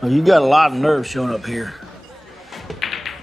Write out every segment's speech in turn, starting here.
Well, you got a lot of nerve showing up here.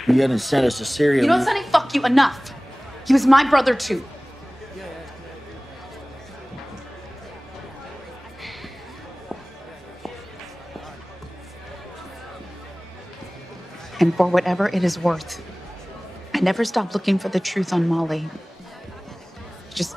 You hadn't sent us a serial. You know, Sonny, fuck you. Enough. He was my brother, too. And for whatever it is worth, I never stopped looking for the truth on Mali. It just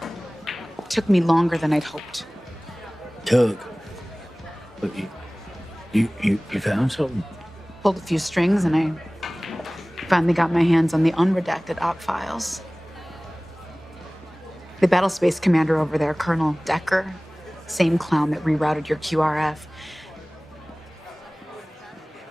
took me longer than I'd hoped. Tug. But you, you, you, you found something? Pulled a few strings and I finally got my hands on the unredacted op files. The battlespace commander over there, Colonel Decker, same clown that rerouted your QRF,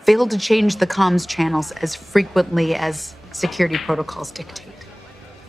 failed to change the comms channels as frequently as security protocols dictate.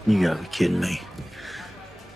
You gotta be kidding me.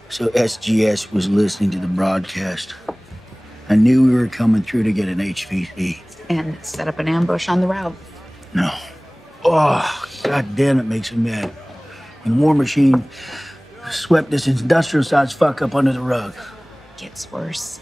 So SGS was listening to the broadcast. I knew we were coming through to get an HVC. And set up an ambush on the route. No. Oh, god damn, it makes me mad. And War Machine swept this industrial size fuck up under the rug. Gets worse.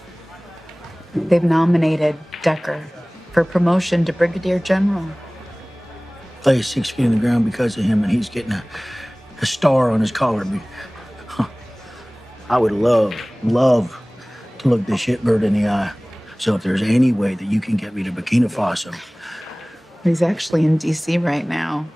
They've nominated Decker for promotion to Brigadier General. Lay six feet in the ground because of him, and he's getting a, a star on his collar. I would love, love look this shitbird in the eye. So if there's any way that you can get me to Burkina Faso, He's actually in DC right now.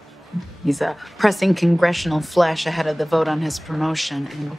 He's uh, pressing congressional flesh ahead of the vote on his promotion, and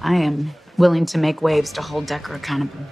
I am willing to make waves to hold Decker accountable.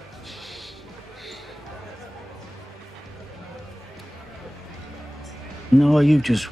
no, you've just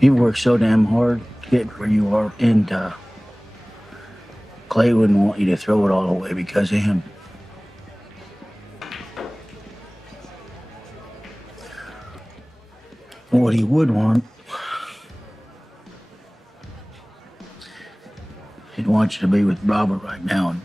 you've worked so damn hard to get where you are, and uh, Clay wouldn't want you to throw it all away because of him. What he would want, he'd want you to be with Robert right now and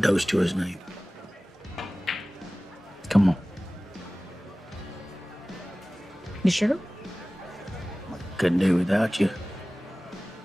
dose to his name. Come on. You sure? Couldn't do without you.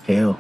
Hell,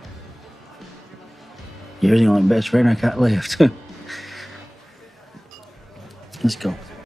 you're the only best friend I got left. Let's go.